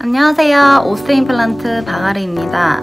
안녕하세요. 오스템 임플란트 방아리입니다.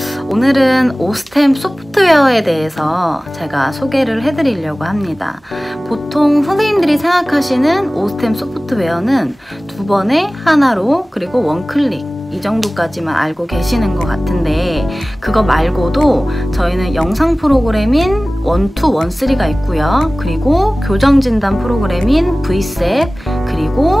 오늘은 오스템 소프트웨어에 대해서 제가 소개를 해드리려고 합니다. 보통 선생님들이 생각하시는 오스템 소프트웨어는 두 번에 하나로 그리고 원클릭 이 정도까지만 알고 계시는 것 같은데 그거 말고도 저희는 영상 프로그램인 원투 원쓰리가 있고요. 그리고 교정 진단 프로그램인 V셋 그리고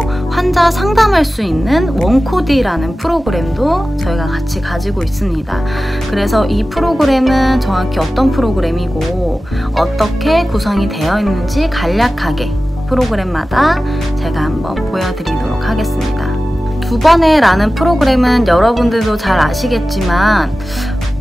환자 상담할 수 있는 원코디라는 프로그램도 저희가 같이 가지고 있습니다. 그래서 이 프로그램은 정확히 어떤 프로그램이고 어떻게 구성이 되어 있는지 간략하게 프로그램마다 제가 한번 보여드리도록 하겠습니다. 두 번에 라는 프로그램은 여러분들도 잘 아시겠지만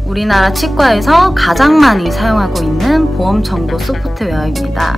우리나라 치과에서 가장 많이 사용하고 있는 보험 정보 소프트웨어입니다.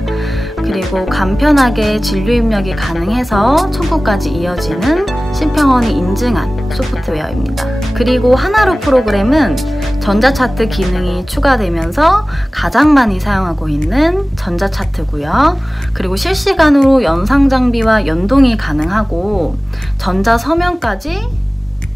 그리고 간편하게 진료 입력이 가능해서 청구까지 이어지는 심평원이 인증한 소프트웨어입니다. 그리고 하나로 프로그램은 전자차트 기능이 추가되면서 가장 많이 사용하고 있는 전자차트고요. 그리고 실시간으로 영상 장비와 연동이 가능하고 전자서명까지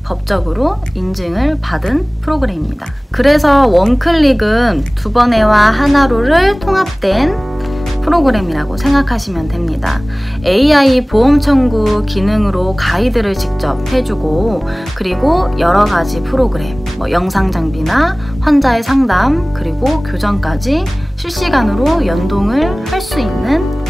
법적으로 인증을 받은 프로그램입니다. 그래서 원클릭은 두 번에와 하나로를 통합된 프로그램이라고 생각하시면 됩니다. AI 보험 청구 기능으로 가이드를 직접 해주고 그리고 여러 가지 프로그램, 뭐 영상 장비나 환자의 상담 그리고 교정까지 실시간으로 연동을 할 수 있는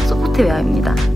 소프트웨어입니다.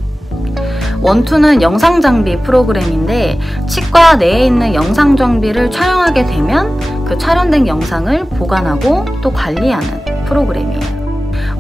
원투는 영상 장비 프로그램인데 치과 내에 있는 영상 장비를 촬영하게 되면 그 촬영된 영상을 보관하고 또 관리하는 프로그램이에요.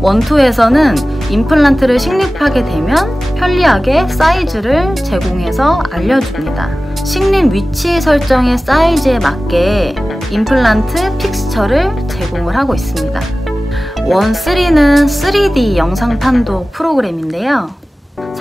원투에서는 임플란트를 식립하게 되면 편리하게 사이즈를 제공해서 알려줍니다. 식립 위치 설정의 사이즈에 맞게 임플란트 픽스처를 제공을 하고 있습니다. 원3는 3D 영상 판독 프로그램인데요.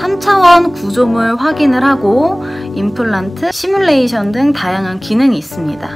3차원 구조물 확인을 하고 임플란트 시뮬레이션 등 다양한 기능이 있습니다.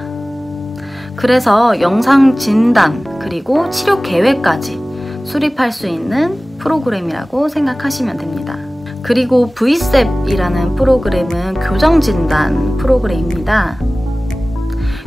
그래서 영상 진단 그리고 치료 계획까지 수립할 수 있는 프로그램이라고 생각하시면 됩니다. 그리고 Vcep이라는 프로그램은 교정진단 프로그램입니다.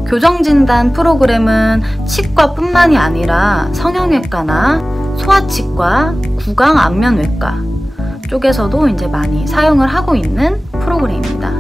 교정진단 프로그램은 치과뿐만이 아니라 성형외과나 소아치과, 구강안면외과 쪽에서도 이제 많이 사용을 하고 있는 프로그램입니다.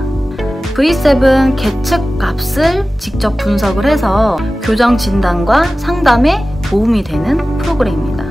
V7 계측 값을 직접 분석을 해서 교정 진단과 상담에 도움이 되는 프로그램입니다.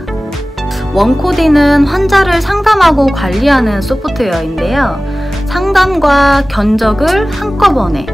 원코디는 환자를 상담하고 관리하는 소프트웨어인데요. 상담과 견적을 한꺼번에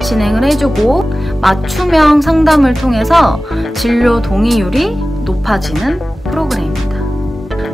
진행을 해주고 맞춤형 상담을 통해서 진료 동의율이 높아지는 프로그램입니다.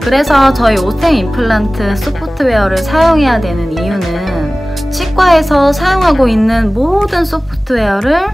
그래서 저희 오템 임플란트 소프트웨어를 사용해야 되는 이유는 치과에서 사용하고 있는 모든 소프트웨어를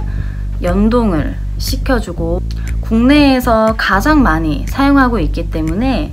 연동을 시켜주고 국내에서 가장 많이 사용하고 있기 때문에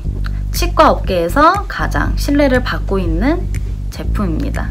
치과 업계에서 가장 신뢰를 받고 있는 제품입니다.